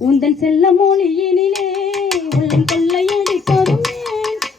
உந்தன் செல்ல மொழியினிலே உள்ளம் கொள்ளையடி தருமே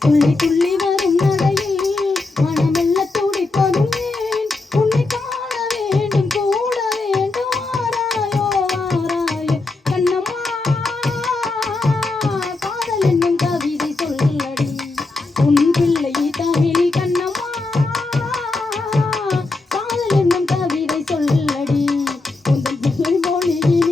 துள்ளி துள்ளி வரும் நடையில் மனமில்